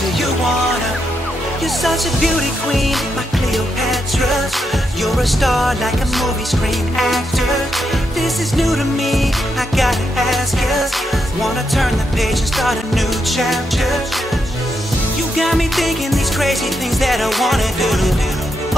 Do you wanna? You're such a beauty queen, my Cleopatra. You're a star like a movie screen actor. This is new to me, I gotta ask ya. Wanna turn the page and start a new chapter? You got me thinking these crazy things that I wanna do.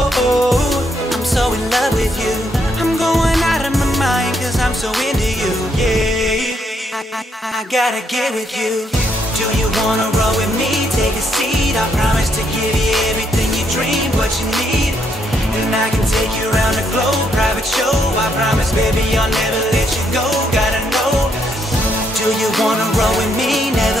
Oh, oh, I'm so in love with you. I'm going out of my mind cause I'm so into you, yeah. I, I, I gotta get with you. Do you wanna roll with me? Take a seat. I promise to give you everything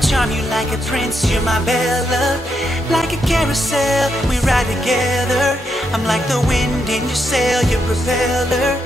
I'll charm you like a prince, you're my Bella. Like a carousel, we ride together. I'm like the wind in your sail, your propeller.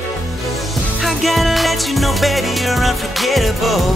I gotta let you know, baby, you're unforgettable.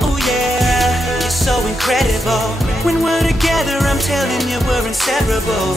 Oh yeah, you're so incredible. When we're together, I'm telling you we're inseparable.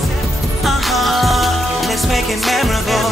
Uh huh, let's make it memorable.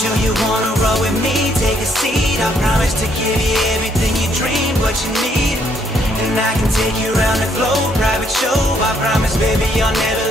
Do you wanna roll with me? Take a seat. I promise to give you everything you dream, what you need. And I can take you around the globe, private show. I promise, baby, I'll never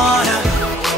wanna?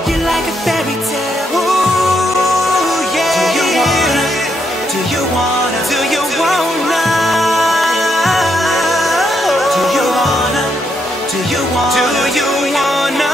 You're like a fairy tale. Ooh, yeah. Do you wanna? Do you wanna? Do you wanna? Do you wanna? Do you wanna? Do you wanna?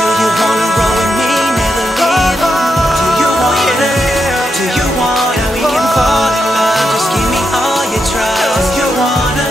Do you wanna roll with me, never leave? Do you wanna? Do you wanna? We can fall in love. Just give me all your trust. Do you wanna?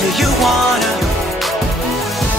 Do you wanna?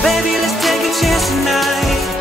Baby, let's take a chance tonight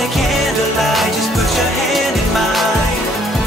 the candlelight Just put your hand in mine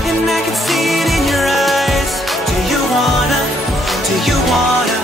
And I can see it in your eyes. Do you wanna, do you wanna?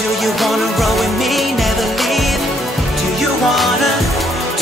Do you wanna roll with me, never leave. Do you wanna,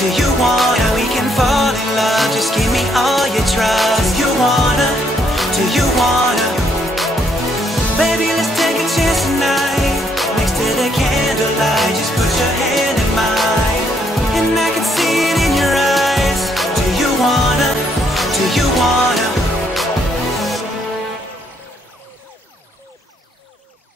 do you wanna? We can fall in love, just give me all try.